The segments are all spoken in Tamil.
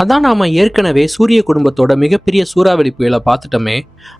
அதான் நாம ஏற்கனவே சூரிய குடும்பத்தோட மிகப்பெரிய சூறாவளி புயலை பார்த்துட்டோமே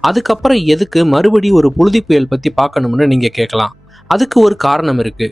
அதுக்கப்புறம் எதுக்கு மறுபடி ஒரு புழுதி புயல் பத்தி பார்க்கணும்னு நீங்க கேட்கலாம். அதுக்கு ஒரு காரணம் இருக்கு.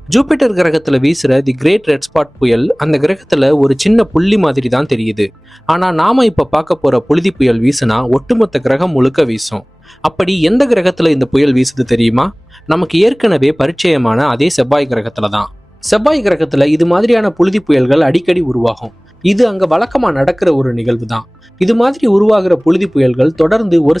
ஜூபிட்டர் கிரகத்துல வீசுற தி கிரேட் ரெட் ஸ்பாட் புயல் அந்த கிரகத்துல ஒரு சின்ன புள்ளி மாதிரி தான் தெரியுது. ஆனா நாம இப்ப பார்க்க போற புழுதி புயல் வீசுனா ஒட்டுமொத்த கிரகம் முழுக்க வீசும். அப்படி எந்த கிரகத்துல இந்த புயல் வீசுது தெரியுமா? நமக்கு ஏற்கனவே பரிச்சயமான அதே செவ்வாய் கிரகத்துல தான். செவ்வாய் கிரகத்துல இது மாதிரியான புழுதி புயல்கள் அடிக்கடி உருவாகும். இது அங்க வழக்கமா நடக்கிற ஒரு நிகழ்வு தான் இது மாதிரி உருவாகிற புழுதி புயல்கள் தொடர்ந்து ஒரு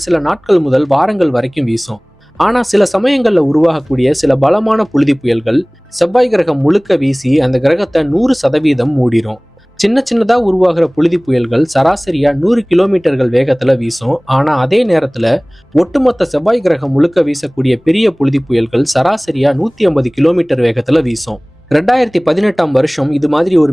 சில நாட்கள் முதல் வாரங்கள் வரைக்கும் வீசும். ஆனா சில சமயங்கள்ல உருவாகக்கூடிய சில பலமான புழுதி புயல்கள் செவ்வாய் கிரகம் முழுக்க வீசி அந்த கிரகத்தை நூறு சதவீதம் மூடிரும். சின்ன சின்னதா உருவாகிற புழுதி புயல்கள் சராசரியா நூறு கிலோமீட்டர்கள் வேகத்துல வீசும். ஆனா அதே நேரத்துல ஒட்டுமொத்த செவ்வாய் கிரகம் முழுக்க வீசக்கூடிய பெரிய புழுதி புயல்கள் சராசரியா நூத்தி ஐம்பது கிலோமீட்டர் வேகத்துல வீசும். ரெண்டாயிரத்தி பதினெட்டாம் வருஷம் இது மாதிரி ஒரு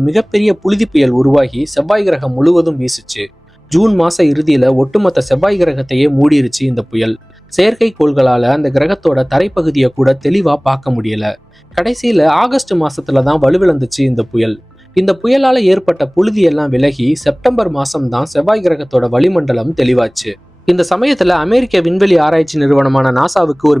மிகப்பெரிய புழுதி புயல் உருவாகி செவ்வாய் கிரகம் முழுவதும் வீசுச்சு. ஜூன் மாச இறுதியில ஒட்டுமொத்த செவ்வாய் கிரகத்தையே மூடிருச்சு இந்த புயல். செயற்கைக்கோள்களால அந்த கிரகத்தோட தரைப்பகுதியை கூட தெளிவா பார்க்க முடியல. கடைசியில ஆகஸ்ட் மாசத்துல தான் வலுவிழந்துச்சு இந்த புயல். இந்த புயலால ஏற்பட்ட புழுதியெல்லாம் விலகி செப்டம்பர் மாசம்தான் செவ்வாய் கிரகத்தோட வளிமண்டலம் தெளிவாச்சு. இந்த சமயத்துல அமெரிக்க விண்வெளி ஆராய்ச்சி நிறுவனமான நாசாவுக்கு ஒரு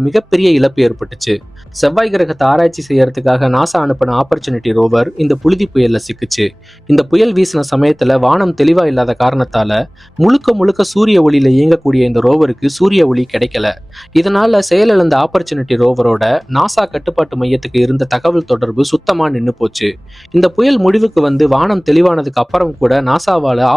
மிகப்பெரிய இழப்பு ஏற்பட்டுச்சு. செவ்வாய் கிரகத்தை ஆராய்ச்சி செய்யறதுக்காக நாசா அனுப்பின ஆப்பர்ச்சுனிட்டி ரோவர் இந்த புழுதி புயல்ல சிக்குச்சு. இந்த புயல் வீசின சமயத்துல வானம் தெளிவா இல்லாத காரணத்தால முழுக்க முழுக்க சூரிய ஒளியில இயங்கக்கூடிய இந்த ரோவருக்கு சூரிய ஒளி கிடைக்கல. இதனால செயலிழந்த ஆப்பர்ச்சுனிட்டி ரோவரோட நாசா கட்டுப்பாட்டு மையத்துக்கு இருந்த தகவல் தொடர்பு சுத்தமா நின்று போச்சு. இந்த புயல் முடிவுக்கு வந்து வானம் தெளிவானதுக்கு அப்புறம் கூட நாசாவால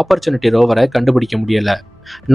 ஆப்பர்ச்சுனிட்டி ரோவரை கண்டுபிடிக்க முடியல.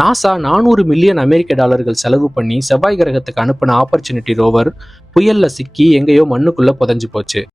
நாசா நானூறு மில்லியன் அமெரிக்க டாலர்கள் செலவு பண்ணி செவ்வாய் கிரகத்துக்கு அனுப்பின ஆப்பர்ச்சுனிட்டி ரோவர் புயல்ல சிக்கி எங்கேயோ மண்ணுக்குள்ள புதஞ்சு போச்சு.